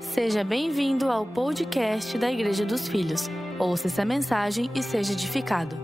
Seja bem-vindo ao podcast da Igreja dos Filhos. Ouça essa mensagem e seja edificado.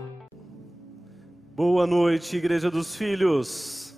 Boa noite, Igreja dos Filhos.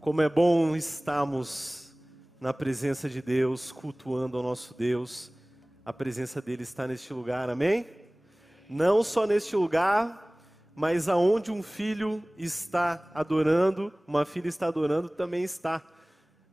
Como é bom estarmos na presença de Deus, cultuando ao nosso Deus. A presença dele está neste lugar, amém? Não só neste lugar, mas aonde um filho está adorando, uma filha está adorando, também está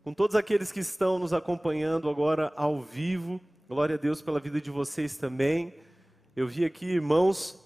com todos aqueles que estão nos acompanhando agora ao vivo. Glória a Deus pela vida de vocês também. Eu vi aqui irmãos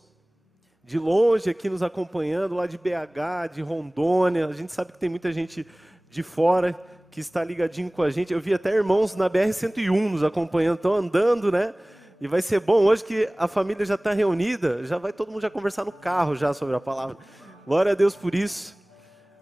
de longe aqui nos acompanhando, lá de BH, de Rondônia. A gente sabe que tem muita gente de fora que está ligadinho com a gente. Eu vi até irmãos na BR-101 nos acompanhando, estão andando, né? E vai ser bom hoje que a família já está reunida, já vai todo mundo já conversar no carro já sobre a palavra. Glória a Deus por isso.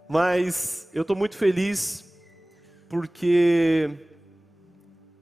Mas eu estou muito feliz porque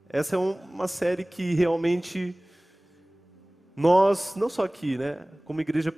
essa é uma série que realmente nós, não só aqui, né, como igreja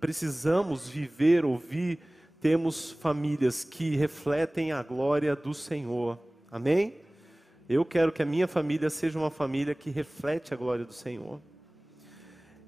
precisamos viver, ouvir, temos famílias que refletem a glória do Senhor. Amém? Eu quero que a minha família seja uma família que reflete a glória do Senhor.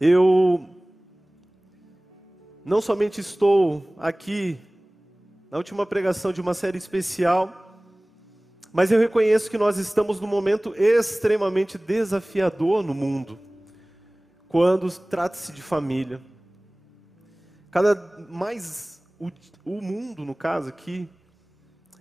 Eu não somente estou aqui na última pregação de uma série especial, mas eu reconheço que nós estamos num momento extremamente desafiador no mundo, quando trata-se de família. Cada mais o, o mundo, no caso aqui,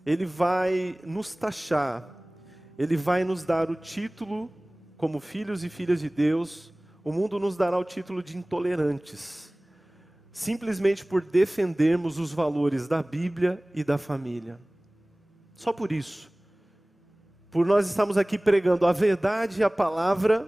ele vai nos taxar, ele vai nos dar o título como filhos e filhas de Deus, o mundo nos dará o título de intolerantes, simplesmente por defendermos os valores da Bíblia e da família. Só por isso por nós estamos aqui pregando a verdade e a palavra,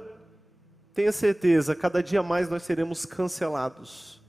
tenha certeza, cada dia mais nós seremos cancelados.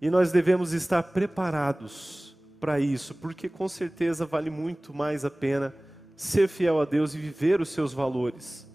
E nós devemos estar preparados para isso, porque com certeza vale muito mais a pena ser fiel a Deus e viver os seus valores.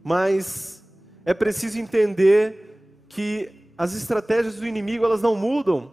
Mas é preciso entender que as estratégias do inimigo elas não mudam.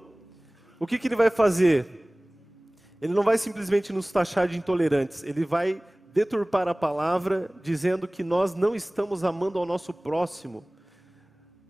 O que, que ele vai fazer? Ele não vai simplesmente nos taxar de intolerantes, ele vai deturpar a palavra dizendo que nós não estamos amando ao nosso próximo,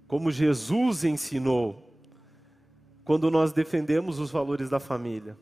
como Jesus ensinou, quando nós defendemos os valores da família.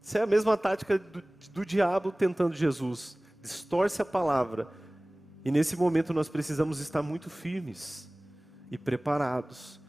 Isso é a mesma tática do, do diabo tentando Jesus, distorce a palavra. E nesse momento nós precisamos estar muito firmes e preparados.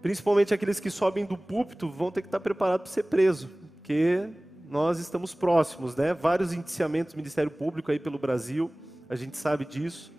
Principalmente aqueles que sobem do púlpito vão ter que estar preparados para ser preso, porque nós estamos próximos, né? Vários indiciamentos do Ministério Público aí pelo Brasil, a gente sabe disso.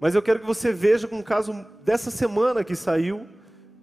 Mas eu quero que você veja com o caso dessa semana que saiu,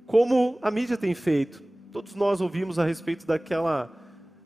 como a mídia tem feito. Todos nós ouvimos a respeito daquela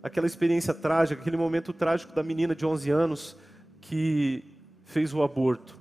aquela experiência trágica, aquele momento trágico da menina de 11 anos que fez o aborto.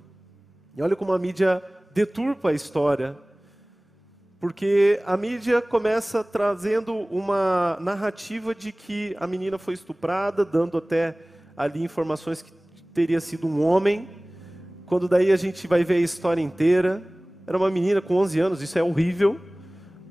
E olha como a mídia deturpa a história, porque a mídia começa trazendo uma narrativa de que a menina foi estuprada, dando até ali informações que teria sido um homem. Quando daí a gente vai ver a história inteira, era uma menina com 11 anos, isso é horrível,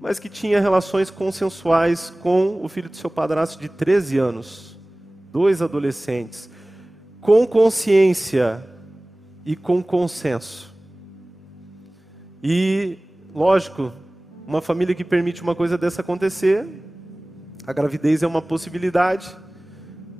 mas que tinha relações consensuais com o filho do seu padrasto de 13 anos. Dois adolescentes com consciência e com consenso. E, lógico, uma família que permite uma coisa dessa acontecer, a gravidez é uma possibilidade.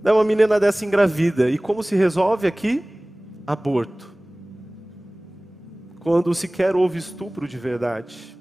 Dá uma menina dessa engravida. E como se resolve aqui? Aborto. Quando sequer houve estupro de verdade.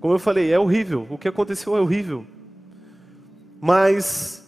Como eu falei, é horrível. O que aconteceu é horrível. Mas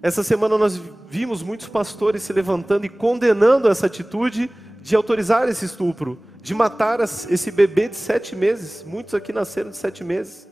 essa semana nós vimos muitos pastores se levantando e condenando essa atitude de autorizar esse estupro de matar esse bebê de sete meses. Muitos aqui nasceram de sete meses.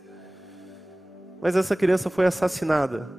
Mas essa criança foi assassinada.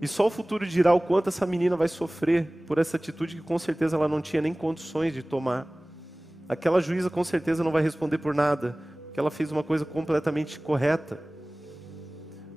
E só o futuro dirá o quanto essa menina vai sofrer por essa atitude que com certeza ela não tinha nem condições de tomar. Aquela juíza com certeza não vai responder por nada, porque ela fez uma coisa completamente correta.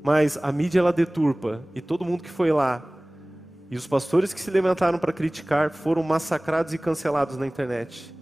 Mas a mídia ela deturpa e todo mundo que foi lá e os pastores que se levantaram para criticar foram massacrados e cancelados na internet.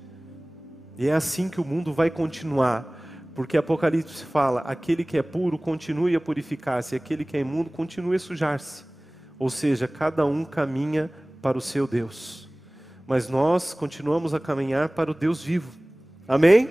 E é assim que o mundo vai continuar. Porque Apocalipse fala: aquele que é puro continue a purificar-se, aquele que é imundo continue a sujar-se. Ou seja, cada um caminha para o seu Deus. mas nós continuamos a caminhar para o Deus vivo. Amém?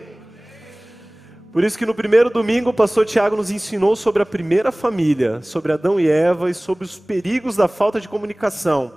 Por isso que no primeiro domingo o pastor Tiago nos ensinou sobre a primeira família, sobre Adão e Eva e sobre os perigos da falta de comunicação.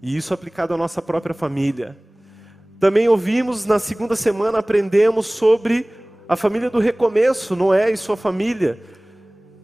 E isso aplicado à nossa própria família. Também ouvimos na segunda semana, aprendemos sobre a família do recomeço, Noé e sua família.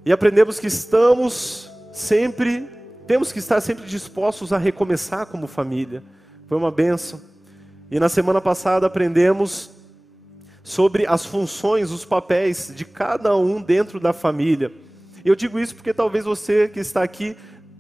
E aprendemos que estamos sempre, temos que estar sempre dispostos a recomeçar como família. Foi uma benção. E na semana passada aprendemos sobre as funções, os papéis de cada um dentro da família. Eu digo isso porque talvez você que está aqui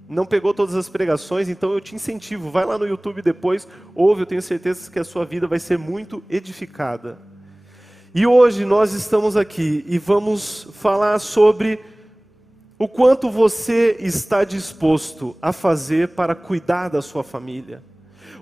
não pegou todas as pregações, então eu te incentivo, vai lá no YouTube depois, ouve, eu tenho certeza que a sua vida vai ser muito edificada. E hoje nós estamos aqui e vamos falar sobre o quanto você está disposto a fazer para cuidar da sua família.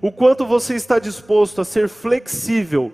O quanto você está disposto a ser flexível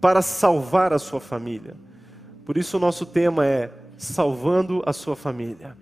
para salvar a sua família. Por isso o nosso tema é salvando a sua família.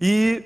E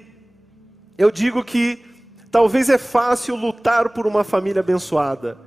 eu digo que talvez é fácil lutar por uma família abençoada.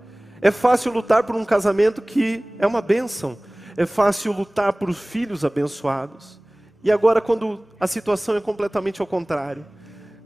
É fácil lutar por um casamento que é uma bênção. É fácil lutar por filhos abençoados. E agora, quando a situação é completamente ao contrário,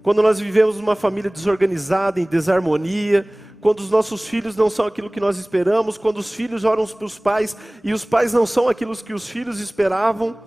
quando nós vivemos uma família desorganizada, em desarmonia, quando os nossos filhos não são aquilo que nós esperamos, quando os filhos oram para os pais e os pais não são aquilo que os filhos esperavam,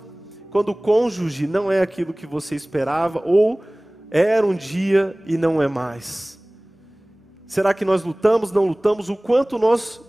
quando o cônjuge não é aquilo que você esperava, ou era um dia e não é mais. Será que nós lutamos, não lutamos? O quanto nós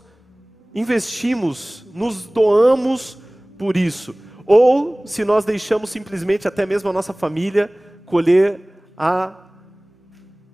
investimos, nos doamos por isso? Ou se nós deixamos simplesmente até mesmo a nossa família colher a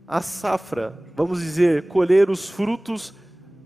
a safra, vamos dizer, colher os frutos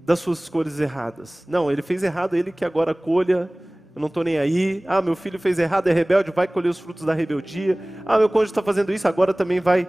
das suas escolhas erradas. Não, ele fez errado, ele que agora colha, eu não estou nem aí. Ah, meu filho fez errado, é rebelde, vai colher os frutos da rebeldia. Ah, meu cônjuge está fazendo isso, agora também vai,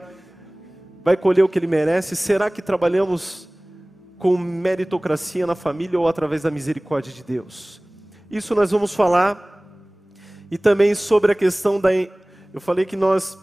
vai colher o que ele merece. Será que trabalhamos com meritocracia na família ou através da misericórdia de Deus? Isso nós vamos falar. E também sobre a questão da. Eu falei que nós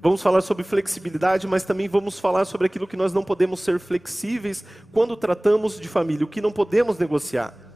Vamos falar sobre flexibilidade, mas também vamos falar sobre aquilo que nós não podemos ser flexíveis quando tratamos de família, o que não podemos negociar.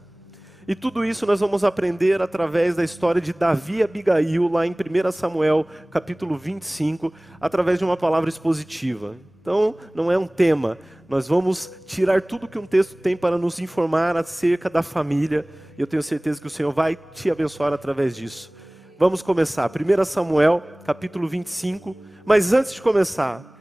E tudo isso nós vamos aprender através da história de Davi e Abigail, lá em 1 Samuel, capítulo 25, através de uma palavra expositiva. Então, não é um tema, nós vamos tirar tudo que um texto tem para nos informar acerca da família, e eu tenho certeza que o Senhor vai te abençoar através disso. Vamos começar. 1 Samuel, capítulo 25, mas antes de começar,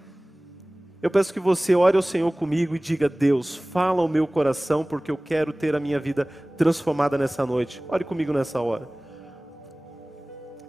eu peço que você ore ao Senhor comigo e diga: Deus, fala ao meu coração, porque eu quero ter a minha vida transformada nessa noite. Ore comigo nessa hora.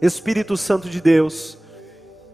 Espírito Santo de Deus,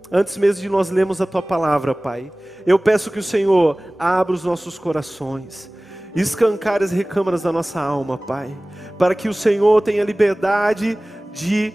antes mesmo de nós lermos a tua palavra, Pai, eu peço que o Senhor abra os nossos corações, escancare as recâmaras da nossa alma, Pai, para que o Senhor tenha liberdade de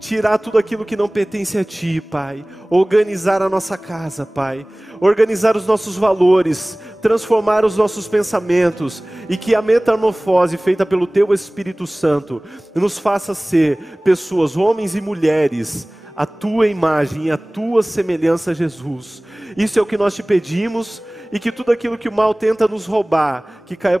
tirar tudo aquilo que não pertence a Ti, Pai. Organizar a nossa casa, Pai. Organizar os nossos valores, transformar os nossos pensamentos e que a metamorfose feita pelo Teu Espírito Santo nos faça ser pessoas, homens e mulheres, a Tua imagem e a Tua semelhança, Jesus. Isso é o que nós te pedimos e que tudo aquilo que o mal tenta nos roubar, que caia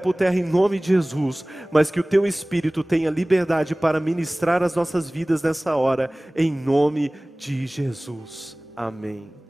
por terra em nome de Jesus, mas que o teu Espírito tenha liberdade para ministrar as nossas vidas nessa hora, em nome de Jesus. Amém.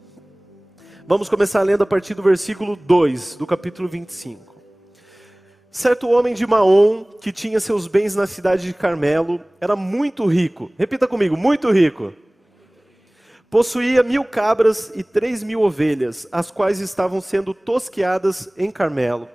Vamos começar lendo a partir do versículo 2 do capítulo 25. Certo homem de Maom, que tinha seus bens na cidade de Carmelo, era muito rico. Repita comigo, muito rico. Possuía mil cabras e três mil ovelhas, as quais estavam sendo tosqueadas em Carmelo.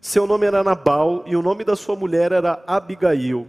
Seu nome era Nabal e o nome da sua mulher era Abigail.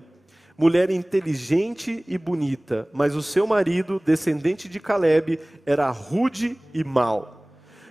Mulher inteligente e bonita, mas o seu marido, descendente de Caleb, era rude e mau.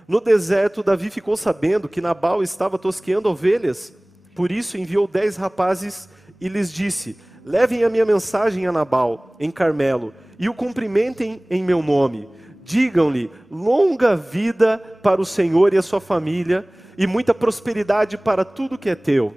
No deserto, Davi ficou sabendo que Nabal estava tosqueando ovelhas, por isso enviou dez rapazes e lhes disse: Levem a minha mensagem a Nabal, em Carmelo, e o cumprimentem em meu nome. Digam-lhe: longa vida para o Senhor e a sua família, e muita prosperidade para tudo que é teu.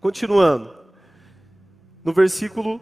Continuando, no versículo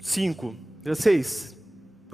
5, 6,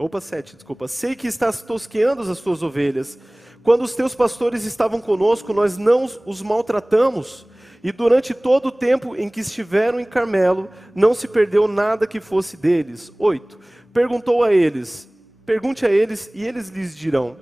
opa, 7, desculpa. Sei que estás tosqueando as tuas ovelhas, Quando os teus pastores estavam conosco, nós não os maltratamos, e durante todo o tempo em que estiveram em Carmelo, não se perdeu nada que fosse deles. 8. Perguntou a eles: Pergunte a eles, e eles lhes dirão.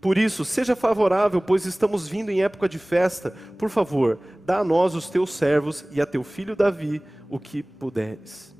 Por isso, seja favorável, pois estamos vindo em época de festa. Por favor, dá a nós, os teus servos, e a teu filho Davi, o que puderes.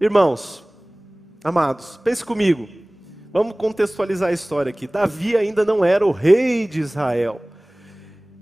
Irmãos, amados, pense comigo. Vamos contextualizar a história aqui. Davi ainda não era o rei de Israel.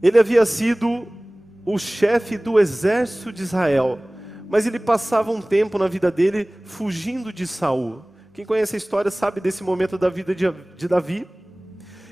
Ele havia sido o chefe do exército de Israel, mas ele passava um tempo na vida dele fugindo de Saul. Quem conhece a história sabe desse momento da vida de, de Davi.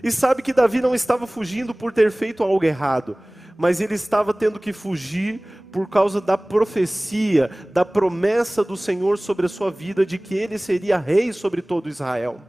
E sabe que Davi não estava fugindo por ter feito algo errado, mas ele estava tendo que fugir por causa da profecia, da promessa do Senhor sobre a sua vida de que ele seria rei sobre todo Israel.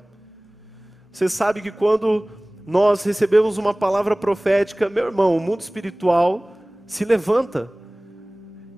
Você sabe que quando nós recebemos uma palavra profética, meu irmão, o mundo espiritual se levanta.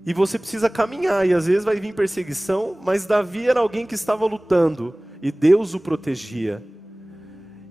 E você precisa caminhar, e às vezes vai vir perseguição, mas Davi era alguém que estava lutando, e Deus o protegia.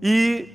E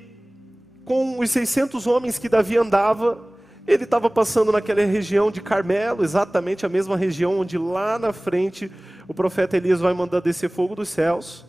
com os 600 homens que Davi andava, ele estava passando naquela região de Carmelo, exatamente a mesma região onde lá na frente o profeta Elias vai mandar descer fogo dos céus.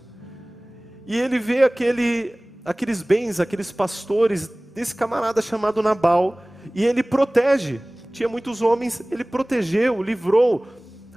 E ele vê aquele, aqueles bens, aqueles pastores desse camarada chamado Nabal, e ele protege tinha muitos homens, ele protegeu, livrou.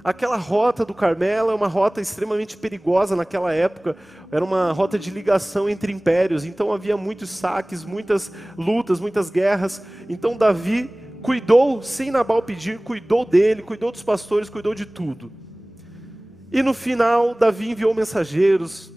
Aquela rota do Carmelo é uma rota extremamente perigosa naquela época, era uma rota de ligação entre impérios, então havia muitos saques, muitas lutas, muitas guerras. Então Davi cuidou, sem Nabal pedir, cuidou dele, cuidou dos pastores, cuidou de tudo. E no final, Davi enviou mensageiros,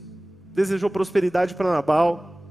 desejou prosperidade para Nabal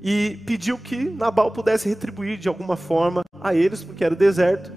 e pediu que Nabal pudesse retribuir de alguma forma a eles, porque era deserto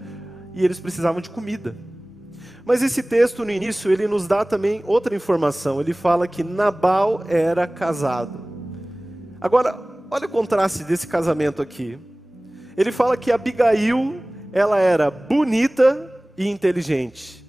e eles precisavam de comida. Mas esse texto no início ele nos dá também outra informação. Ele fala que Nabal era casado. Agora, olha o contraste desse casamento aqui. Ele fala que Abigail, ela era bonita e inteligente.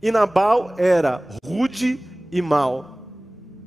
E Nabal era rude e mal.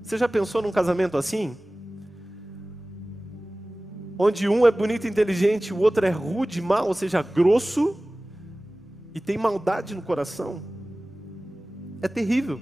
Você já pensou num casamento assim? onde um é bonito e inteligente, o outro é rude, mal, ou seja, grosso e tem maldade no coração. É terrível.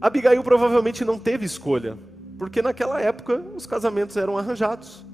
Abigail provavelmente não teve escolha, porque naquela época os casamentos eram arranjados.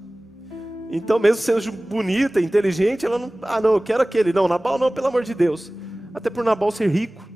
Então, mesmo sendo bonita, inteligente, ela não, ah, não, eu quero aquele, não, Nabal não, pelo amor de Deus. Até por Nabal ser rico,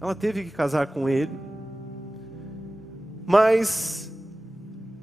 ela teve que casar com ele. Mas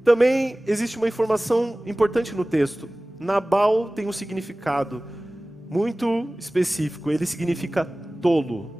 também existe uma informação importante no texto. Nabal tem um significado muito específico. Ele significa tolo.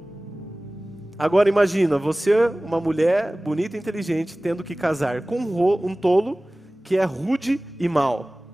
Agora imagina, você, uma mulher bonita e inteligente, tendo que casar com um tolo que é rude e mau.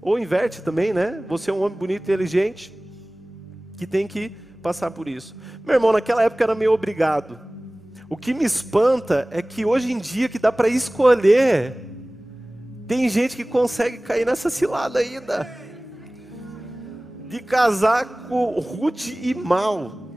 Ou inverte também, né? Você é um homem bonito e inteligente que tem que passar por isso. Meu irmão, naquela época era meio obrigado. O que me espanta é que hoje em dia que dá para escolher, tem gente que consegue cair nessa cilada ainda. De casar com rude e mal.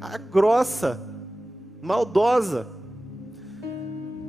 A grossa, maldosa.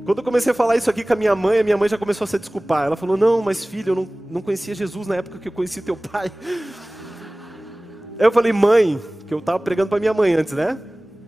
Quando eu comecei a falar isso aqui com a minha mãe, a minha mãe já começou a se desculpar. Ela falou: Não, mas filho, eu não, não conhecia Jesus na época que eu conheci teu pai. Eu falei: Mãe, que eu estava pregando para minha mãe antes, né?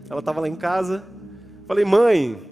Ela estava lá em casa. Falei, mãe,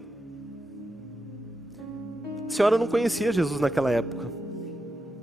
a senhora não conhecia Jesus naquela época.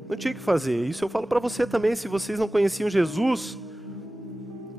Não tinha que fazer. Isso eu falo para você também. Se vocês não conheciam Jesus,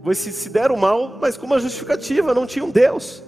vocês se deram mal, mas com uma justificativa, não tinham Deus.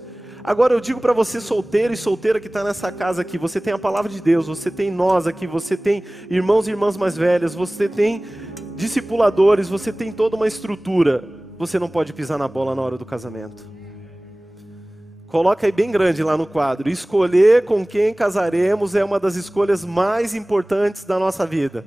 Agora eu digo para você, solteiro e solteira que está nessa casa aqui: você tem a palavra de Deus, você tem nós aqui, você tem irmãos e irmãs mais velhas, você tem discipuladores, você tem toda uma estrutura. Você não pode pisar na bola na hora do casamento. Coloca aí bem grande lá no quadro. Escolher com quem casaremos é uma das escolhas mais importantes da nossa vida.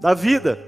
Da vida.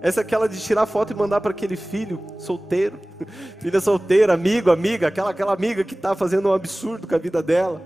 Essa é aquela de tirar foto e mandar para aquele filho solteiro, filha solteira, amigo, amiga, aquela, aquela amiga que está fazendo um absurdo com a vida dela.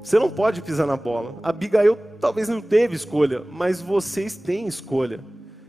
Você não pode pisar na bola. A Abigail talvez não teve escolha, mas vocês têm escolha.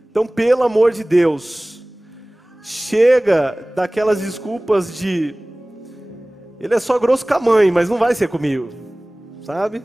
Então, pelo amor de Deus, chega daquelas desculpas de ele é só grosso com a mãe, mas não vai ser comigo, sabe?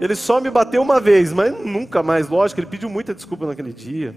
Ele só me bateu uma vez, mas nunca mais, lógico, ele pediu muita desculpa naquele dia.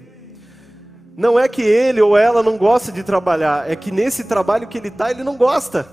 Não é que ele ou ela não gosta de trabalhar, é que nesse trabalho que ele está, ele não gosta.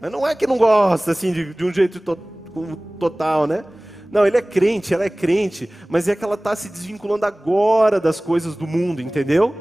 Mas não é que não gosta, assim, de, de um jeito to, total, né? Não, ele é crente, ela é crente, mas é que ela está se desvinculando agora das coisas do mundo, entendeu?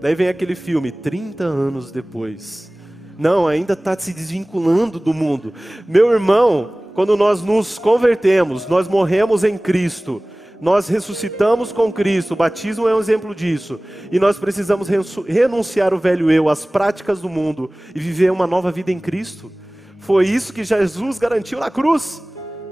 Daí vem aquele filme, 30 anos depois. Não, ainda está se desvinculando do mundo. Meu irmão, quando nós nos convertemos, nós morremos em Cristo, nós ressuscitamos com Cristo, o batismo é um exemplo disso, e nós precisamos renunciar o velho eu, as práticas do mundo, e viver uma nova vida em Cristo. Foi isso que Jesus garantiu na cruz.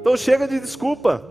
Então chega de desculpa.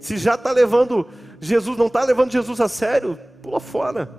Se já está levando Jesus, não está levando Jesus a sério, pula fora.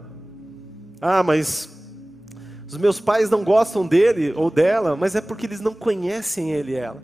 Ah, mas os meus pais não gostam dele ou dela, mas é porque eles não conhecem ele e ela.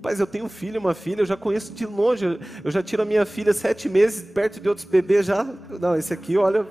Pais, eu tenho um filho uma filha, eu já conheço de longe, eu já tiro a minha filha sete meses perto de outros bebês já. Não, esse aqui, olha,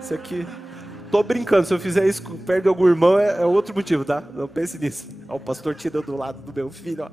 esse aqui. Tô brincando, se eu fizer isso perto de algum irmão é, é outro motivo, tá? Não pense nisso. Ó, o pastor tira do lado do meu filho, ó.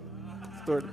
Pastor.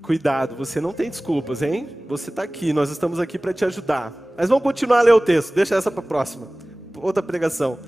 Cuidado, você não tem desculpas, hein? Você está aqui, nós estamos aqui para te ajudar. Mas vamos continuar a ler o texto, deixa essa para a próxima. Outra pregação.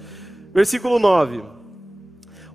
Versículo 9.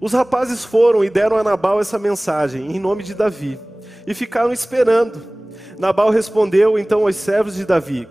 Os rapazes foram e deram a Nabal essa mensagem, em nome de Davi, e ficaram esperando. Nabal respondeu então aos servos de Davi: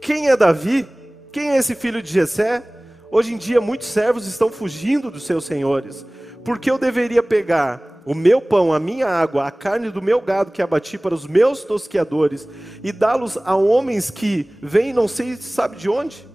Quem é Davi? Quem é esse filho de Jessé? Hoje em dia muitos servos estão fugindo dos seus senhores. Por que eu deveria pegar o meu pão, a minha água, a carne do meu gado que abati para os meus tosqueadores e dá-los a homens que vêm não sei sabe de onde?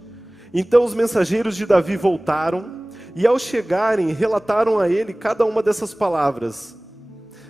Então os mensageiros de Davi voltaram e ao chegarem, relataram a ele cada uma dessas palavras.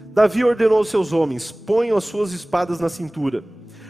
Davi ordenou aos seus homens: ponham as suas espadas na cintura.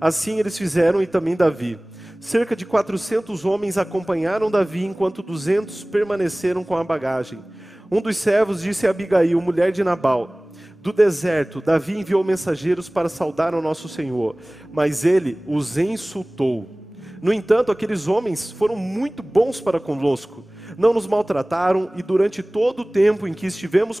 Assim eles fizeram e também Davi. Cerca de 400 homens acompanharam Davi, enquanto 200 permaneceram com a bagagem. Um dos servos disse a Abigail, mulher de Nabal: Do deserto, Davi enviou mensageiros para saudar o nosso Senhor, mas ele os insultou. No entanto, aqueles homens foram muito bons para conosco não nos maltrataram e durante todo o tempo em que estivemos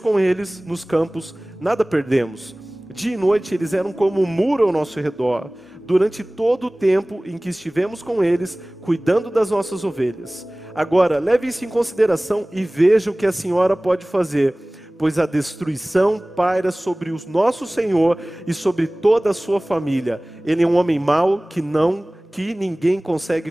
com eles nos campos, nada perdemos. Dia e noite eles eram como um muro ao nosso redor, durante todo o tempo em que estivemos com eles, cuidando das nossas ovelhas. Agora, leve isso em consideração e veja o que a senhora pode fazer, pois a destruição paira sobre o nosso Senhor e sobre toda a sua família. Ele é um homem mau que não que ninguém consegue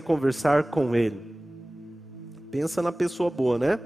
conversar com ele. Pensa na pessoa boa, né?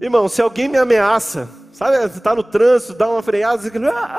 Irmão, se alguém me ameaça, sabe, você está no trânsito, dá uma freada, ah,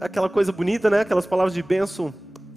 aquela coisa bonita, né? Aquelas palavras de bênção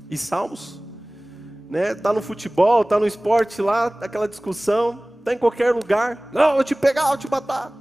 e salmos, né? Tá no futebol, tá no esporte lá, aquela discussão, tá em qualquer lugar. Não, eu te pegar, eu te matar.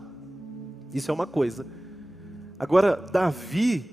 Isso é uma coisa. Agora, Davi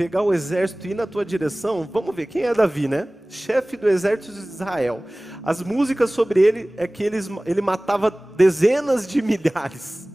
pegar o exército e ir na tua direção, vamos ver quem é Davi, né? Chefe do exército de Israel. As músicas sobre ele é que ele, ele matava dezenas de milhares.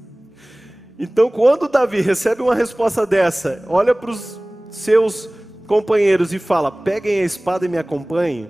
Então, quando Davi recebe uma resposta dessa, olha para os seus companheiros e fala: peguem a espada e me acompanhem.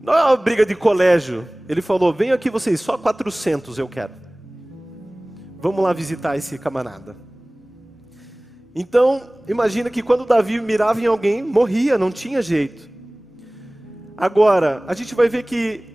Não é uma briga de colégio. Ele falou: venham aqui vocês, só 400 eu quero. Vamos lá visitar esse camarada. Então, imagina que quando Davi mirava em alguém, morria, não tinha jeito. Agora, a gente vai ver que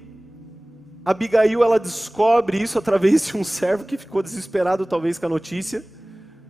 Abigail ela descobre isso através de um servo que ficou desesperado talvez com a notícia.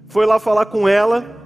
Foi lá falar com ela.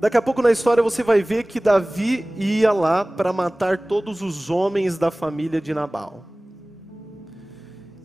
Daqui a pouco na história você vai ver que Davi ia lá para matar todos os homens da família de Nabal.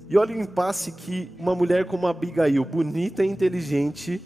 E olha o impasse que uma mulher como Abigail, bonita e inteligente,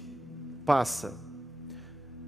passa.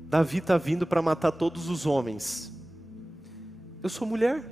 Davi está vindo para matar todos os homens. Eu sou mulher.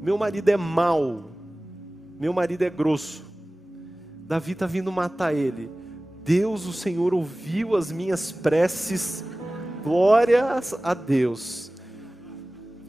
Meu marido é mau. Meu marido é grosso. Davi está vindo matar ele. Deus, o Senhor, ouviu as minhas preces. Glórias a Deus.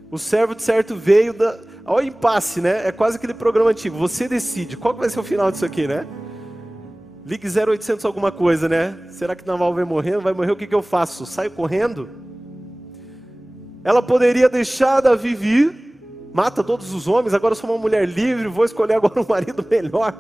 O servo de certo veio da. Olha o impasse, né? É quase aquele programa antigo. Você decide. Qual vai ser o final disso aqui, né? Ligue 0800 alguma coisa, né? Será que Naval vai morrer? Vai morrer, o que, que eu faço? Saio correndo? Ela poderia deixar Davi vir, mata todos os homens, agora eu sou uma mulher livre, vou escolher agora um marido melhor.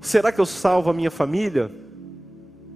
Será que eu salvo a minha família?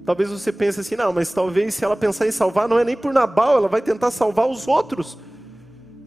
Talvez você pense assim, não, mas talvez se ela pensar em salvar, não é nem por Nabal, ela vai tentar salvar os outros.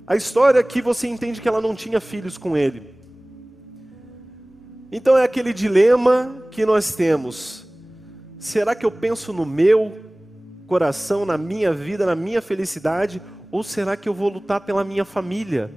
A história aqui você entende que ela não tinha filhos com ele. Então é aquele dilema que nós temos. Será que eu penso no meu coração, na minha vida, na minha felicidade, ou será que eu vou lutar pela minha família?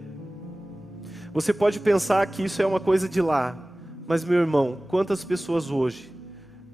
Você pode pensar que isso é uma coisa de lá, mas meu irmão, quantas pessoas hoje,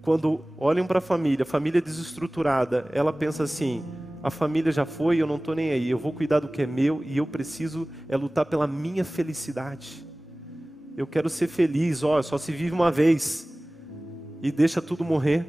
quando olham para a família, família desestruturada, ela pensa assim: a família já foi, eu não estou nem aí, eu vou cuidar do que é meu e eu preciso é lutar pela minha felicidade. Eu quero ser feliz, ó, só se vive uma vez e deixa tudo morrer.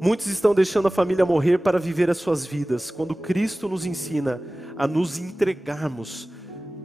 Muitos estão deixando a família morrer para viver as suas vidas, quando Cristo nos ensina a nos entregarmos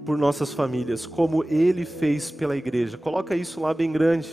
por nossas famílias, como Ele fez pela igreja. Coloca isso lá bem grande.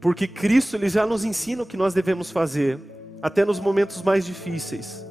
Porque Cristo ele já nos ensina o que nós devemos fazer, até nos momentos mais difíceis.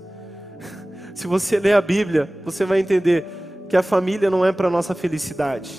Se você ler a Bíblia, você vai entender que a família não é para nossa felicidade.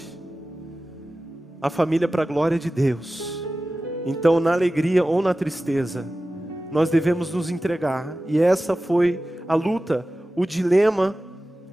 A família é para a glória de Deus. Então, na alegria ou na tristeza, nós devemos nos entregar. E essa foi a luta, o dilema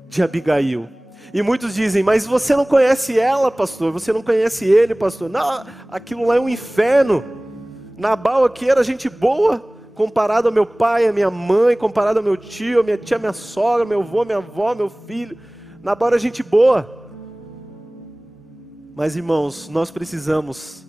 de Abigail. E muitos dizem, mas você não conhece ela, pastor, você não conhece ele, pastor. Não, aquilo lá é um inferno. Nabal aqui era gente boa, comparado ao meu pai, à minha mãe, comparado ao meu tio, a minha tia, minha sogra, meu avô, minha avó, meu filho. Nabal era gente boa. Mas irmãos, nós precisamos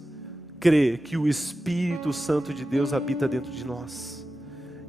crer que o Espírito Santo de Deus habita dentro de nós.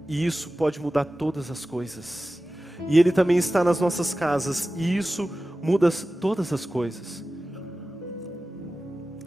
E isso pode mudar todas as coisas e Ele também está nas nossas casas, e isso muda todas as coisas.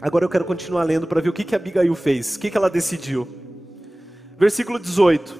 Agora eu quero continuar lendo para ver o que, que Abigail fez, o que, que ela decidiu. Versículo 18: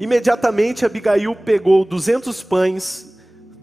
Imediatamente Abigail pegou duzentos pães,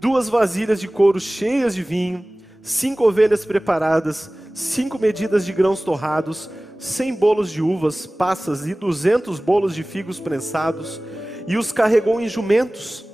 duas vasilhas de couro cheias de vinho, cinco ovelhas preparadas, cinco medidas de grãos torrados, cem bolos de uvas, passas e duzentos bolos de figos prensados, e os carregou em jumentos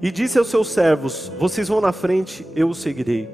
e disse aos seus servos: Vocês vão na frente, eu os seguirei.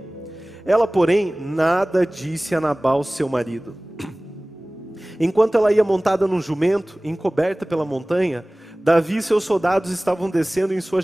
Ela, porém, nada disse a Nabal, seu marido. Enquanto ela ia montada num jumento, encoberta pela montanha, Davi e seus soldados estavam descendo em sua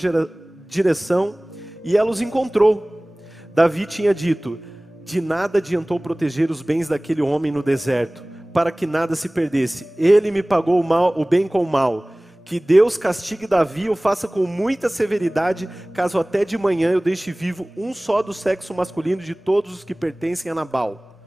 direção e ela os encontrou. Davi tinha dito: De nada adiantou proteger os bens daquele homem no deserto, para que nada se perdesse. Ele me pagou o mal, o bem com o mal que Deus castigue Davi ou faça com muita severidade, caso até de manhã eu deixe vivo um só do sexo masculino de todos os que pertencem a Nabal.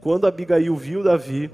Quando Abigail viu Davi,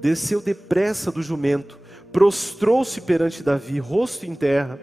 desceu depressa do jumento, prostrou-se perante Davi, rosto em terra.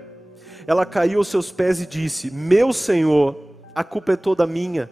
Ela caiu aos seus pés e disse: Meu senhor, a culpa é toda minha.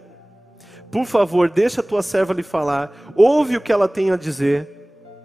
Por favor, deixa a tua serva lhe falar, ouve o que ela tem a dizer.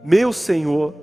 Meu senhor,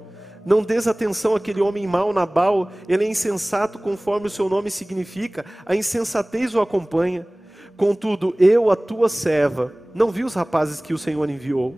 não des atenção àquele homem mau, Nabal, ele é insensato conforme o seu nome significa, a insensatez o acompanha. Contudo, eu, a tua serva, não vi os rapazes que o Senhor enviou.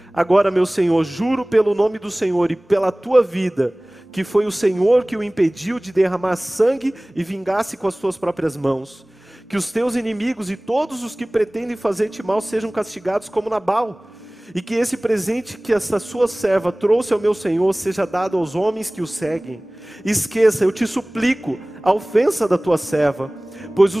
Agora, meu Senhor, juro pelo nome do Senhor e pela tua vida, que foi o Senhor que o impediu de derramar sangue e vingasse com as tuas próprias mãos. Que os teus inimigos e todos os que pretendem fazer-te mal sejam castigados como Nabal e que esse presente que essa sua serva trouxe ao meu senhor seja dado aos homens que o seguem. Esqueça, eu te suplico, a ofensa da tua serva, pois o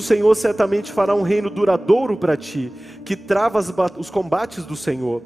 Senhor certamente fará um reino duradouro para ti, que trava os combates do Senhor.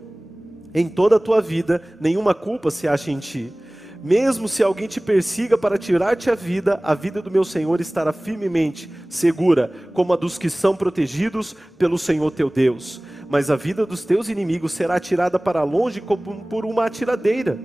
Em toda a tua vida, nenhuma culpa se acha em ti. Mesmo se alguém te persiga para tirar-te a vida, a vida do meu Senhor estará firmemente segura, como a dos que são protegidos pelo Senhor teu Deus mas a vida dos teus inimigos será tirada para longe como por uma atiradeira.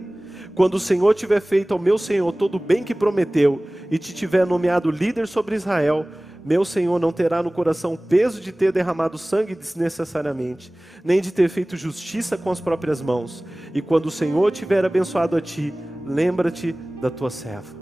Quando o Senhor tiver feito ao meu Senhor todo o bem que prometeu e te tiver nomeado líder sobre Israel, meu Senhor não terá no coração peso de ter derramado sangue desnecessariamente, nem de ter feito justiça com as próprias mãos. E quando o Senhor tiver abençoado a ti, lembra-te da tua serva.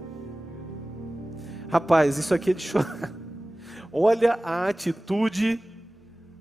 Rapaz, isso aqui é de chorar. Olha a atitude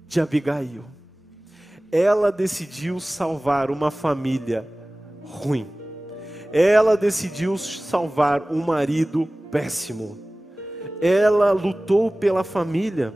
de Abigail ela decidiu salvar uma família ruim. Ela decidiu salvar um marido péssimo. Ela lutou pela família.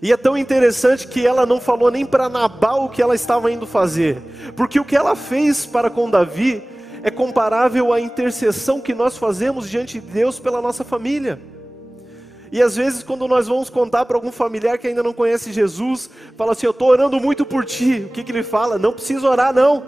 E é tão interessante que ela não falou nem para Nabal o que ela estava indo fazer, porque o que ela fez para com Davi é comparável à intercessão que nós fazemos diante de Deus pela nossa família. E às vezes, quando nós vamos contar para algum familiar que ainda não conhece Jesus, fala assim: Eu estou orando muito por ti. O que, que ele fala? Não precisa orar, não.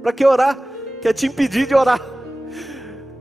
Para que orar? Quer te impedir de orar.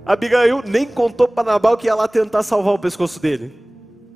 Abigail nem contou para Nabal que ia lá tentar salvar o pescoço dele.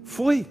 Foi.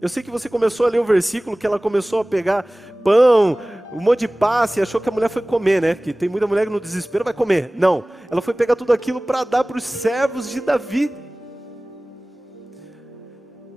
Eu sei que você começou a ler o versículo que ela começou a pegar pão, um monte de passe e achou que a mulher foi comer, né? Que tem muita mulher que no desespero vai comer. Não, ela foi pegar tudo aquilo para dar para os servos de Davi.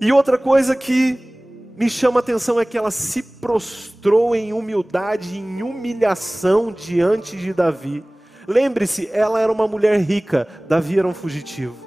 E outra coisa que me chama a atenção é que ela se prostrou em humildade, em humilhação diante de Davi. Lembre-se, ela era uma mulher rica, Davi era um fugitivo.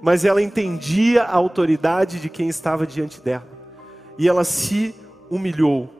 Mas ela entendia a autoridade de quem estava diante dela. E ela se humilhou.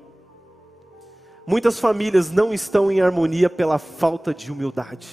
Muitas famílias não estão em harmonia pela falta de humildade.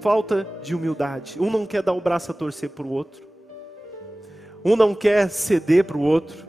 Falta de humildade. Um não quer dar o braço a torcer para o outro. Um não quer ceder para o outro.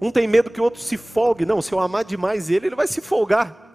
Um tem medo que o outro se folgue. Não, se eu amar demais ele, ele vai se folgar.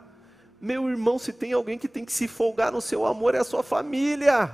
Meu irmão, se tem alguém que tem que se folgar no seu amor, é a sua família.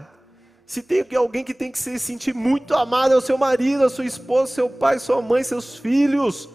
Se tem alguém que tem que se sentir muito amado, é o seu marido, a sua esposa, seu pai, sua mãe, seus filhos.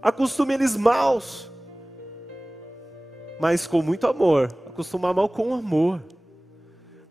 Acostume eles maus, mas com muito amor. Acostumar mal com amor.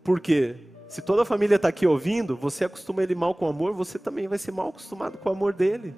Por quê? Se toda a família está aqui ouvindo, você acostuma ele mal com amor, você também vai ser mal acostumado com o amor dele.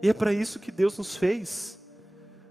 E é para isso que Deus nos fez.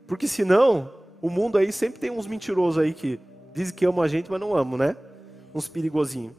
Porque senão, o mundo aí sempre tem uns mentirosos aí que dizem que amam a gente, mas não amam, né? Uns perigosinhos.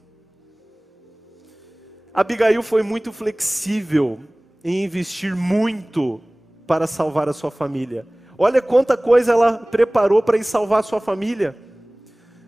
Abigail foi muito flexível em investir muito para salvar a sua família. Olha quanta coisa ela preparou para ir salvar a sua família.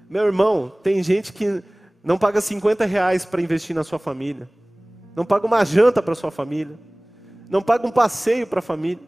Meu irmão, tem gente que não paga 50 reais para investir na sua família. Não paga uma janta para sua família. Não paga um passeio para a família.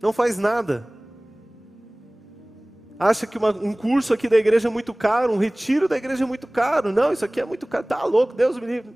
Não faz nada. Acha que uma, um curso aqui da igreja é muito caro, um retiro da igreja é muito caro. Não, isso aqui é muito caro. Tá louco, Deus me livre.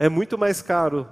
É muito mais caro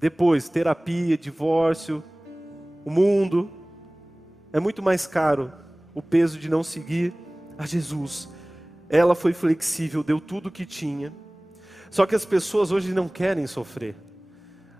depois terapia, divórcio, o mundo. É muito mais caro o peso de não seguir a Jesus. Ela foi flexível, deu tudo o que tinha. Só que as pessoas hoje não querem sofrer.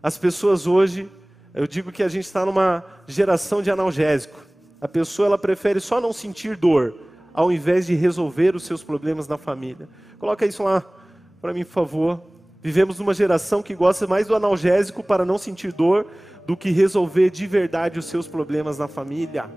As pessoas hoje, eu digo que a gente está numa geração de analgésico. A pessoa ela prefere só não sentir dor, ao invés de resolver os seus problemas na família. Coloca isso lá para mim, por favor. Vivemos numa geração que gosta mais do analgésico para não sentir dor do que resolver de verdade os seus problemas na família.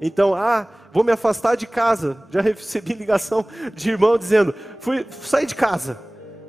Então, ah, vou me afastar de casa. Já recebi ligação de irmão dizendo: fui sair de casa.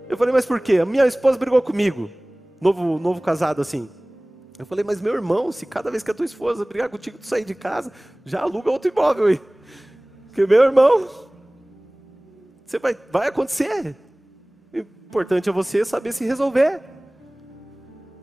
Eu falei, mas por quê? A minha esposa brigou comigo. Novo, novo casado assim. Eu falei, mas meu irmão, se cada vez que a tua esposa brigar contigo, tu sair de casa, já aluga outro imóvel aí. Porque meu irmão, você vai, vai acontecer. O importante é você saber se resolver.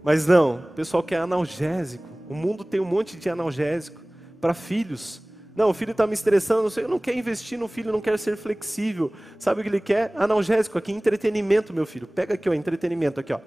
Mas não, o pessoal quer analgésico. O mundo tem um monte de analgésico para filhos. Não, o filho está me estressando, não, sei, não quer investir no filho, não quer ser flexível. Sabe o que ele quer? Analgésico aqui, entretenimento, meu filho. Pega aqui, ó, entretenimento aqui, ó.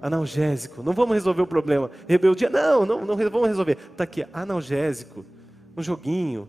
Analgésico. Não vamos resolver o problema. Rebeldia, não, não, não vamos resolver. Está aqui, analgésico. Um joguinho.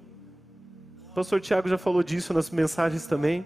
O pastor Tiago já falou disso nas mensagens também.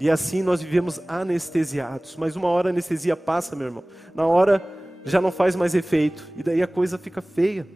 E assim nós vivemos anestesiados. Mas uma hora a anestesia passa, meu irmão. Na hora já não faz mais efeito. E daí a coisa fica feia.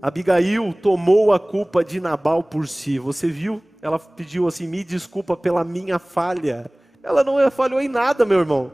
Abigail tomou a culpa de Nabal por si. Você viu? Ela pediu assim: me desculpa pela minha falha. Ela não falhou em nada, meu irmão.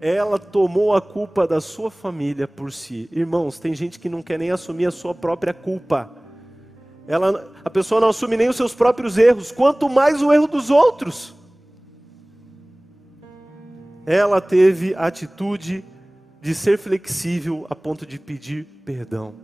Ela tomou a culpa da sua família por si. Irmãos, tem gente que não quer nem assumir a sua própria culpa. Ela, a pessoa não assume nem os seus próprios erros, quanto mais o erro dos outros. Ela teve a atitude de ser flexível a ponto de pedir perdão.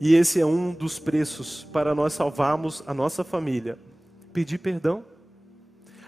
E esse é um dos preços para nós salvarmos a nossa família. Pedir perdão.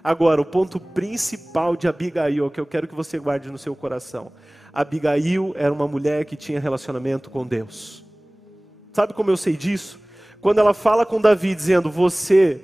Agora, o ponto principal de Abigail, que eu quero que você guarde no seu coração. Abigail era uma mulher que tinha relacionamento com Deus. Sabe como eu sei disso? Quando ela fala com Davi dizendo: "Você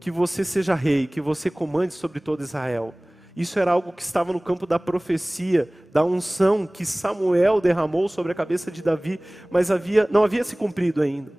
que você seja rei, que você comande sobre todo Israel". Isso era algo que estava no campo da profecia, da unção que Samuel derramou sobre a cabeça de Davi, mas havia, não havia se cumprido ainda.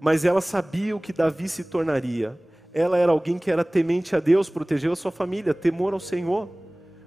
Mas ela sabia o que Davi se tornaria. Ela era alguém que era temente a Deus, protegeu a sua família, temor ao Senhor,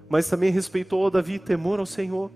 mas também respeitou Davi, temor ao Senhor.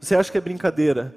Você acha que é brincadeira?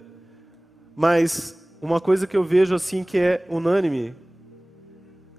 Mas uma coisa que eu vejo assim que é unânime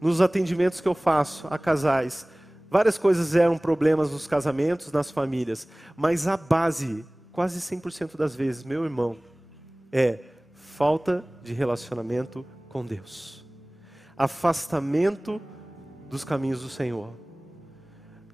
nos atendimentos que eu faço a casais, várias coisas eram problemas nos casamentos, nas famílias, mas a base, quase 100% das vezes, meu irmão, é falta de relacionamento com Deus. Afastamento dos caminhos do Senhor.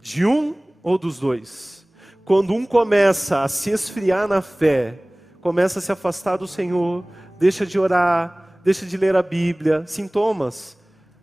De um ou dos dois. Quando um começa a se esfriar na fé, começa a se afastar do Senhor, deixa de orar, deixa de ler a Bíblia, sintomas.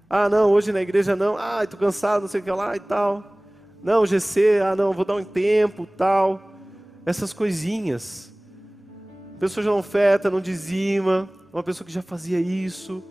Ah, não, hoje na igreja não. Ah, estou cansado, não sei o que lá e tal. Não, GC, ah, não, vou dar um tempo, tal. Essas coisinhas. A pessoa já não feta, não dizima. Uma pessoa que já fazia isso.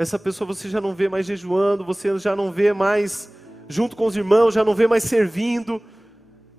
Essa pessoa você já não vê mais jejuando, você já não vê mais junto com os irmãos, já não vê mais servindo.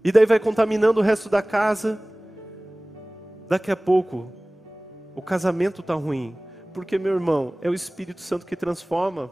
E daí vai contaminando o resto da casa. Daqui a pouco, o casamento está ruim. Porque, meu irmão, é o Espírito Santo que transforma.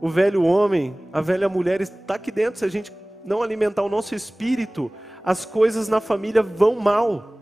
O velho homem, a velha mulher está aqui dentro. Se a gente não alimentar o nosso espírito, as coisas na família vão mal.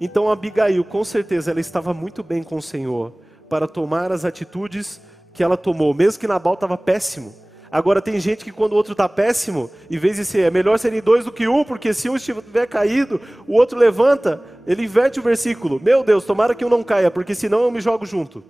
Então, Abigail, com certeza, ela estava muito bem com o Senhor para tomar as atitudes que ela tomou, mesmo que Nabal estava péssimo. Agora tem gente que quando o outro está péssimo, em vez de ser, é melhor serem dois do que um, porque se um estiver caído, o outro levanta, ele inverte o versículo. Meu Deus, tomara que um não caia, porque senão eu me jogo junto.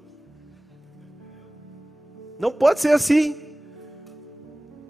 Não pode ser assim.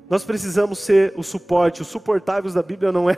Nós precisamos ser o suporte. Os suportáveis da Bíblia não é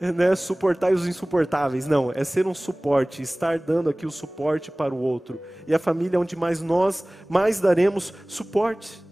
né, suportar os insuportáveis, não. É ser um suporte, estar dando aqui o suporte para o outro. E a família é onde mais nós mais daremos suporte.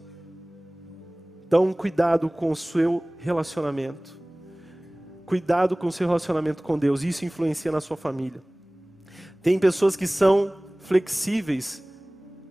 Então, cuidado com o seu relacionamento. Cuidado com o seu relacionamento com Deus. Isso influencia na sua família. Tem pessoas que são flexíveis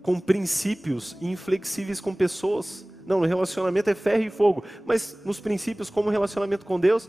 com princípios e inflexíveis com pessoas. Não, no relacionamento é ferro e fogo. Mas nos princípios, como relacionamento com Deus,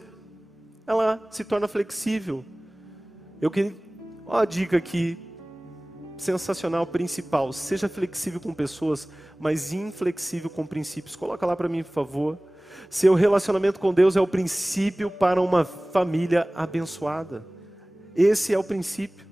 ela se torna flexível. Eu queria. Ó, a dica aqui, sensacional, principal. Seja flexível com pessoas mas inflexível com princípios. Coloca lá para mim, por favor. Seu relacionamento com Deus é o princípio para uma família abençoada. Esse é o princípio.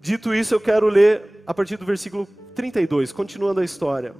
Dito isso, eu quero ler a partir do versículo 32, continuando a história.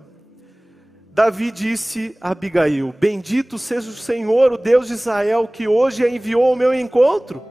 Davi disse a Abigail: Bendito seja o Senhor, o Deus de Israel, que hoje a enviou ao meu encontro.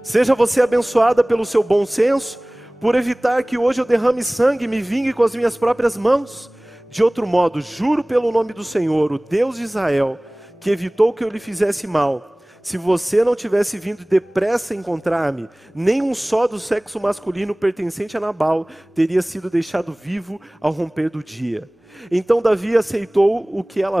Seja você abençoada pelo seu bom senso por evitar que hoje eu derrame sangue e me vingue com as minhas próprias mãos. De outro modo, juro pelo nome do Senhor, o Deus de Israel, que evitou que eu lhe fizesse mal. Se você não tivesse vindo depressa encontrar-me, nem um só do sexo masculino pertencente a Nabal teria sido deixado vivo ao romper do dia. Então Davi aceitou o que ela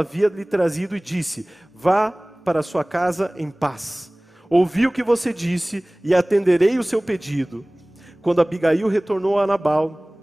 havia lhe trazido e disse: Vá para sua casa em paz. Ouvi o que você disse e atenderei o seu pedido quando Abigail retornou a Nabal,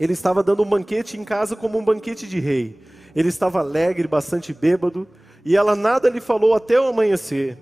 ele estava dando um banquete em casa como um banquete de rei. Ele estava alegre, bastante bêbado, e ela nada lhe falou até o amanhecer.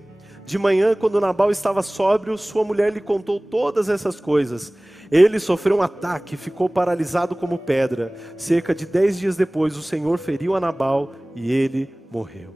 De manhã, quando Nabal estava sóbrio, sua mulher lhe contou todas essas coisas. Ele sofreu um ataque, ficou paralisado como pedra. Cerca de dez dias depois, o Senhor feriu a Nabal e ele morreu.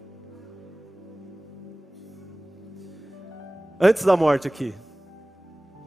Antes da morte aqui,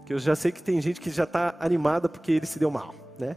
que eu já sei que tem gente que já está animada porque ele se deu mal, né?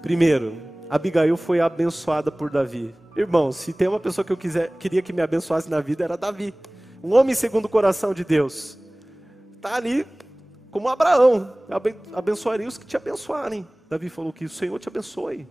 Primeiro, Abigail foi abençoada por Davi. Irmão, se tem uma pessoa que eu quiser, queria que me abençoasse na vida, era Davi. Um homem segundo o coração de Deus. Está ali como Abraão. Abençoaria os que te abençoarem. Davi falou que o Senhor te abençoe.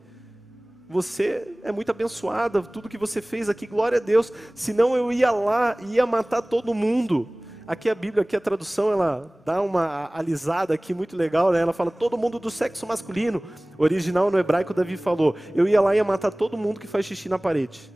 Você é muito abençoada, tudo que você fez aqui, glória a Deus. Senão eu ia lá e ia matar todo mundo. Aqui a Bíblia, aqui a tradução, ela dá uma alisada aqui muito legal, né? Ela fala todo mundo do sexo masculino. original no hebraico, Davi falou: Eu ia lá e ia matar todo mundo que faz xixi na parede.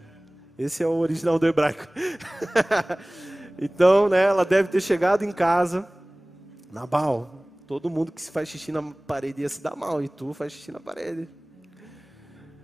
Esse é o original do hebraico. então, né, ela deve ter chegado em casa, Nabal, todo mundo que se faz xixi na parede ia se dar mal, e tu faz xixi na parede.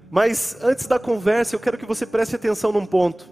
Mas antes da conversa, eu quero que você preste atenção num ponto.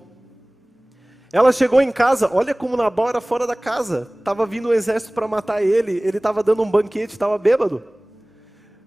Ela chegou em casa, olha como Nabal era fora da casa. Estava vindo um exército para matar ele, ele estava dando um banquete, estava bêbado.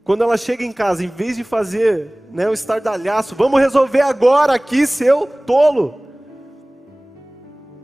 Quando ela chega em casa, em vez de fazer né, um estardalhaço, vamos resolver agora aqui, seu tolo.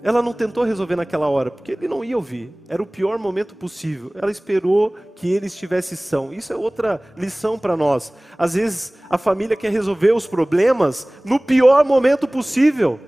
Ela não tentou resolver naquela hora, porque ele não ia ouvir. Era o pior momento possível. Ela esperou que ele estivesse são. Isso é outra lição para nós. Às vezes a família quer resolver os problemas no pior momento possível.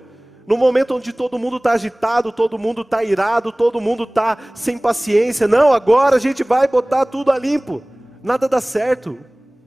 No momento onde todo mundo está agitado, todo mundo está irado, todo mundo está sem paciência. Não, agora a gente vai botar tudo a limpo. Nada dá certo.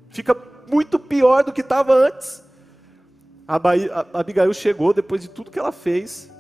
Fica muito pior do que estava antes. A Abigail chegou depois de tudo que ela fez.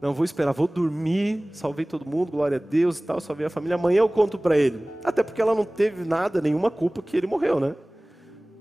Não vou esperar, vou dormir, salvei todo mundo, glória a Deus e tal, salvei a família. Amanhã eu conto para ele. Até porque ela não teve nada, nenhuma culpa que ele morreu, né?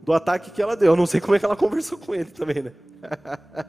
Do ataque que ela deu. Eu não sei como é que ela conversou com ele também, né?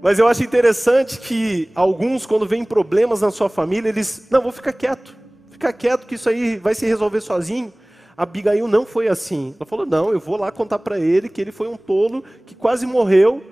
Mas eu acho interessante que alguns, quando vem problemas na sua família, eles, não, vou ficar quieto. Ficar quieto que isso aí vai se resolver sozinho. A Abigail não foi assim. Ela falou, não, eu vou lá contar para ele que ele foi um tolo, que quase morreu.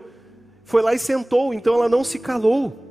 Foi lá e sentou, então ela não se calou.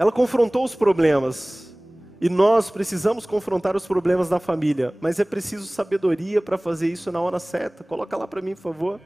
Ela confrontou os problemas. E nós precisamos confrontar os problemas da família, mas é preciso sabedoria para fazer isso na hora certa. Coloca lá para mim, por favor.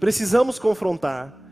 Precisamos confrontar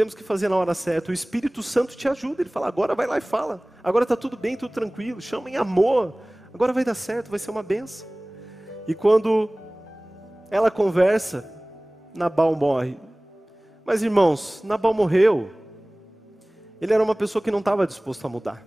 temos que fazer na hora certa. O Espírito Santo te ajuda. Ele fala: agora vai lá e fala. Agora está tudo bem, tudo tranquilo. Chama em amor. Agora vai dar certo, vai ser uma benção. E quando ela conversa, Nabal morre. Mas irmãos, Nabal morreu. Ele era uma pessoa que não estava disposto a mudar.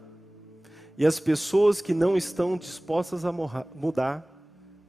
E as pessoas que não estão dispostas a mudar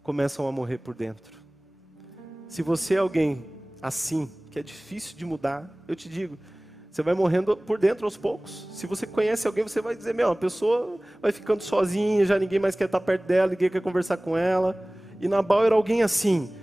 começam a morrer por dentro. Se você é alguém assim, que é difícil de mudar, eu te digo, você vai morrendo por dentro aos poucos. Se você conhece alguém, você vai dizer: Meu, a pessoa vai ficando sozinha, já ninguém mais quer estar perto dela, ninguém quer conversar com ela. E Nabal era alguém assim.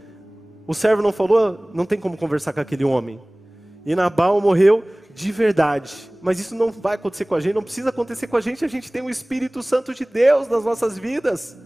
O servo não falou, não tem como conversar com aquele homem. E Nabal morreu de verdade. Mas isso não vai acontecer com a gente, não precisa acontecer com a gente. A gente tem o Espírito Santo de Deus nas nossas vidas,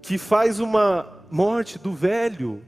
que faz uma morte do velho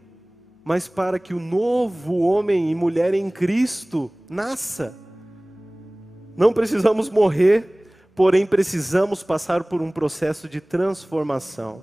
mas para que o novo homem e mulher em Cristo nasça. Não precisamos morrer, porém precisamos passar por um processo de transformação.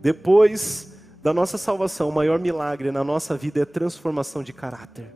Depois da nossa salvação, o maior milagre na nossa vida é transformação de caráter.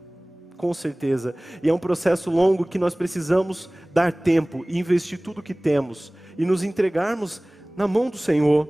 Com certeza. E é um processo longo que nós precisamos dar tempo investir tudo o que temos e nos entregarmos na mão do Senhor.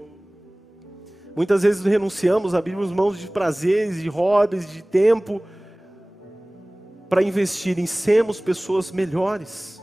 Muitas vezes renunciamos, abrimos mãos de prazeres, de hobbies, de tempo, para investir em sermos pessoas melhores.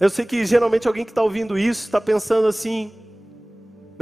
Eu sei que geralmente alguém que está ouvindo isso está pensando assim: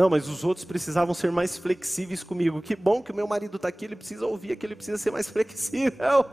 não, mas os outros precisavam ser mais flexíveis comigo. Que bom que o meu marido está aqui, ele precisa ouvir aqui, ele precisa ser mais flexível.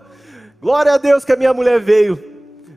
Glória a Deus que a minha mulher veio.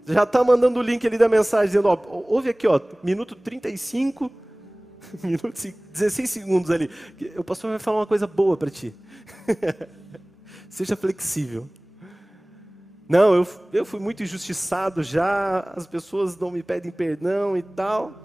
Já está mandando o link ali da mensagem, dizendo: ó, ouve aqui, ó, minuto 35 minutos e 16 segundos ali. O pastor vai falar uma coisa boa para ti. Seja flexível. Não, eu, eu fui muito injustiçado já, as pessoas não me pedem perdão e tal.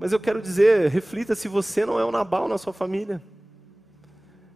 Mas eu quero dizer, reflita se você não é um Nabal na sua família.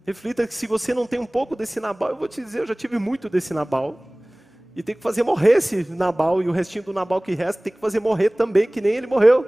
Reflita que se você não tem um pouco desse Nabal, eu vou te dizer, eu já tive muito desse Nabal. E tem que fazer morrer esse Nabal, e o restinho do Nabal que resta tem que fazer morrer também, que nem ele morreu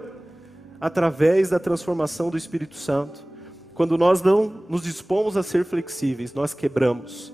através da transformação do Espírito Santo. Quando nós não nos dispomos a ser flexíveis, nós quebramos.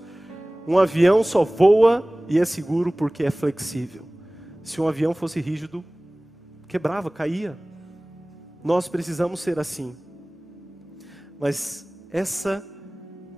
Um avião só voa e é seguro porque é flexível. Se um avião fosse rígido, quebrava, caía. Nós precisamos ser assim. Mas essa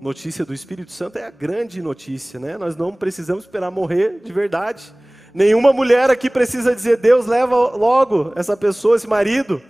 notícia do Espírito Santo é a grande notícia, né? Nós não precisamos esperar morrer de verdade. Nenhuma mulher aqui precisa dizer: Deus leva logo essa pessoa, esse marido.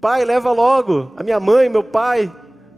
Pai, leva logo. A minha mãe, meu pai.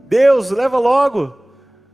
Deus, leva logo.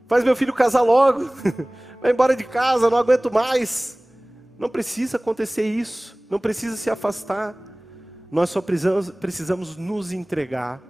Faz meu filho casar logo. Vai embora de casa, não aguento mais. Não precisa acontecer isso. Não precisa se afastar. Nós só precisamos, precisamos nos entregar.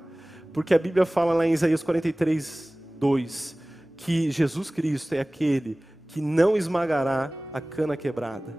Porque a Bíblia fala lá em Isaías 43, 2, que Jesus Cristo é aquele que não esmagará a cana quebrada.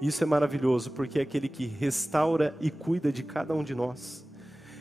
Isso é maravilhoso, porque é aquele que restaura e cuida de cada um de nós.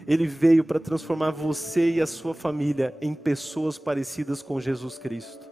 Ele veio para transformar você e a sua família em pessoas parecidas com Jesus Cristo.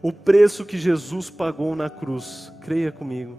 O preço que Jesus pagou na cruz, creia comigo,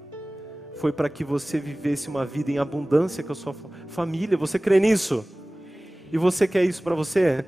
foi para que você vivesse uma vida em abundância com a sua família. Você crê nisso? E você quer isso para você?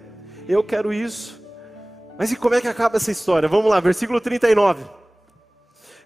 Eu quero isso. Mas e como é que acaba essa história? Vamos lá, versículo 39.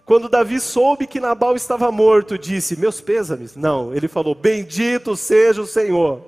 Quando Davi soube que Nabal estava morto, disse: Meus pêsames. Não, ele falou: Bendito seja o Senhor,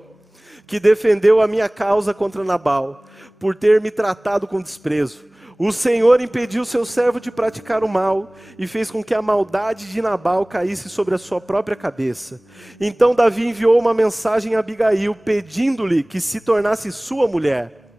que defendeu a minha causa contra Nabal, por ter me tratado com desprezo. O Senhor impediu seu servo de praticar o mal e fez com que a maldade de Nabal caísse sobre a sua própria cabeça. Então Davi enviou uma mensagem a Abigail, pedindo-lhe que se tornasse sua mulher.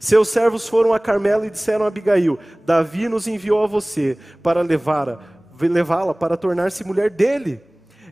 Seus servos foram a Carmelo e disseram a Abigail: Davi nos enviou a você para levá-la levá para tornar-se mulher dele.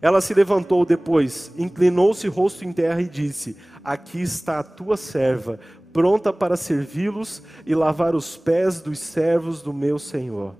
Ela se levantou depois, inclinou-se rosto em terra e disse: Aqui está a tua serva, pronta para servi-los e lavar os pés dos servos do meu senhor.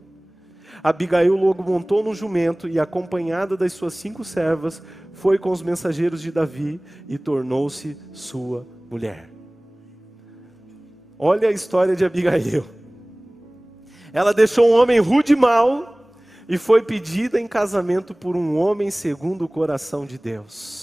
Abigail logo montou no jumento e, acompanhada das suas cinco servas, foi com os mensageiros de Davi e tornou-se sua mulher. Olha a história de Abigail. Ela deixou um homem rude e mau e foi pedida em casamento por um homem segundo o coração de Deus.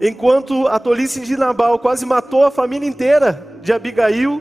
Enquanto a tolice de Nabal quase matou a família inteira de Abigail,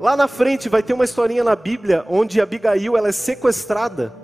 lá na frente vai ter uma historinha na Bíblia onde Abigail ela é sequestrada.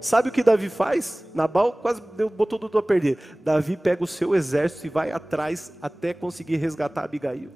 Sabe o que Davi faz? Nabal quase botou tudo a perder. Davi pega o seu exército e vai atrás até conseguir resgatar Abigail.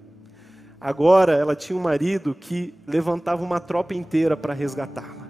Agora ela tinha um marido que levantava uma tropa inteira para resgatá-la,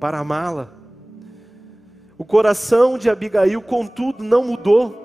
para amá-la. O coração de Abigail, contudo, não mudou.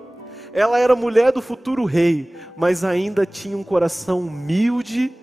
Ela era mulher do futuro rei, mas ainda tinha um coração humilde,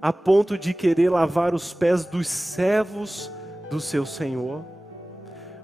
a ponto de querer lavar os pés dos servos do seu Senhor.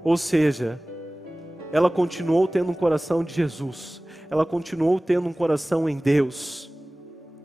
Ou seja, ela continuou tendo um coração de Jesus, ela continuou tendo um coração em Deus.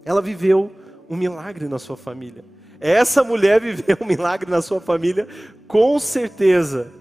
Ela viveu um milagre na sua família. Essa mulher viveu um milagre na sua família, com certeza.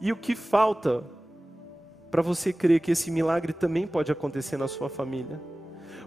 E o que falta para você crer que esse milagre também pode acontecer na sua família.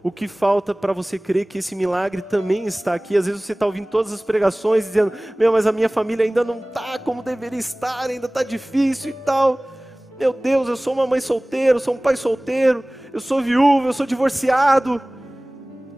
O que falta para você crer que esse milagre também está aqui? Às vezes você está ouvindo todas as pregações dizendo: Meu, mas a minha família ainda não está como deveria estar, ainda está difícil e tal. Meu Deus, eu sou uma mãe solteira, eu sou um pai solteiro, eu sou viúvo, eu sou divorciado,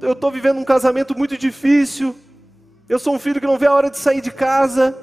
eu estou vivendo um casamento muito difícil, eu sou um filho que não vê a hora de sair de casa.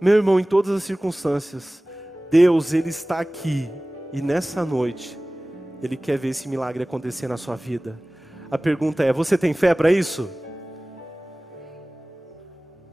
Meu irmão, em todas as circunstâncias, Deus, Ele está aqui e nessa noite, Ele quer ver esse milagre acontecer na sua vida. A pergunta é: você tem fé para isso?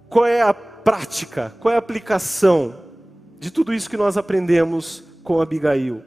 Qual é a prática, qual é a aplicação de tudo isso que nós aprendemos com Abigail?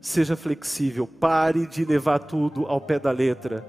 Seja flexível, pare de levar tudo ao pé da letra.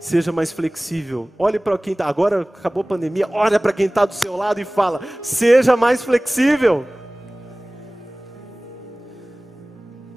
Seja mais flexível. Olhe para quem está. Agora acabou a pandemia. Olha para quem está do seu lado e fala: seja mais flexível.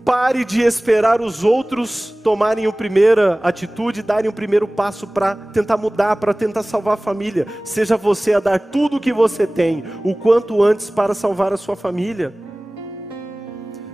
Pare de esperar os outros tomarem a primeira atitude, darem o primeiro passo para tentar mudar, para tentar salvar a família. Seja você a dar tudo o que você tem, o quanto antes para salvar a sua família.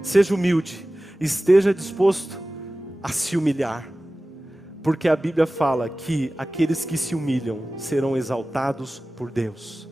Seja humilde, esteja disposto a se humilhar, porque a Bíblia fala que aqueles que se humilham serão exaltados por Deus.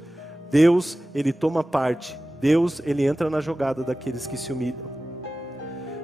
Deus, ele toma parte, Deus, ele entra na jogada daqueles que se humilham.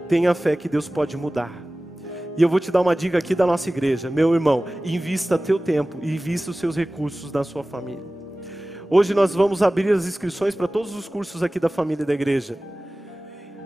Tenha fé que Deus pode mudar. E eu vou te dar uma dica aqui da nossa igreja. Meu irmão, invista teu tempo e invista os seus recursos na sua família. Hoje nós vamos abrir as inscrições para todos os cursos aqui da família da igreja.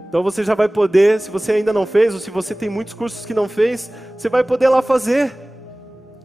Então você já vai poder, se você ainda não fez, ou se você tem muitos cursos que não fez, você vai poder lá fazer.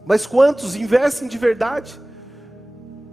Mas quantos investem de verdade?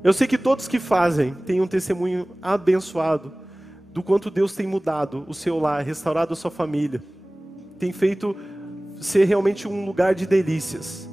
Eu sei que todos que fazem têm um testemunho abençoado do quanto Deus tem mudado o seu lar, restaurado a sua família, tem feito ser realmente um lugar de delícias.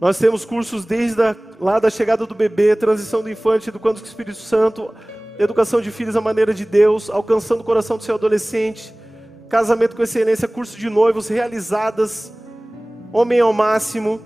Nós temos cursos desde a, lá da chegada do bebê, transição do infante, educando o Espírito Santo, educação de filhos à maneira de Deus, alcançando o coração do seu adolescente, casamento com excelência, curso de noivos realizadas, homem ao máximo.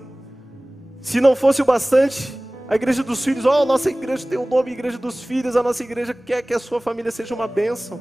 Se não fosse o bastante, a igreja dos filhos, oh, nossa igreja tem o nome Igreja dos Filhos, a nossa igreja quer que a sua família seja uma bênção.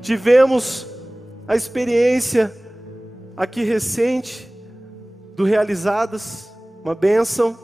Tivemos a experiência aqui recente do Realizadas, uma bênção.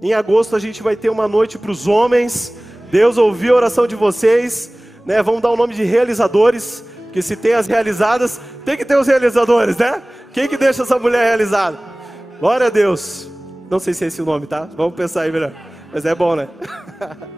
Em agosto a gente vai ter uma noite para os homens. Deus ouviu a oração de vocês. né? Vamos dar o nome de realizadores, porque se tem as realizadas, tem que ter os realizadores, né? Quem que deixa essa mulher realizada? Glória a Deus. Não sei se é esse o nome, tá? Vamos pensar aí melhor. Mas é bom, né?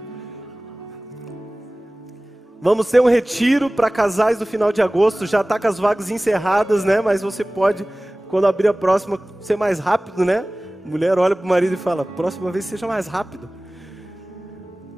Vamos ter um retiro para casais no final de agosto. Já está com as vagas encerradas, né? Mas você pode, quando abrir a próxima, ser mais rápido, né? Mulher olha para o marido e fala: próxima vez seja mais rápido.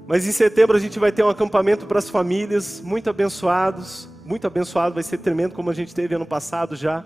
Mas em setembro a gente vai ter um acampamento para as famílias, muito abençoados. Muito abençoado, vai ser tremendo como a gente teve ano passado já.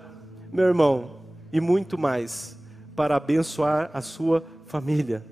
Meu irmão, e muito mais para abençoar a sua família.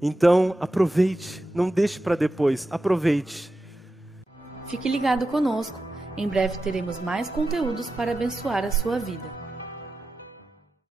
Então, aproveite, não deixe para depois, aproveite. Fique ligado conosco. Em breve teremos mais conteúdos para abençoar a sua vida.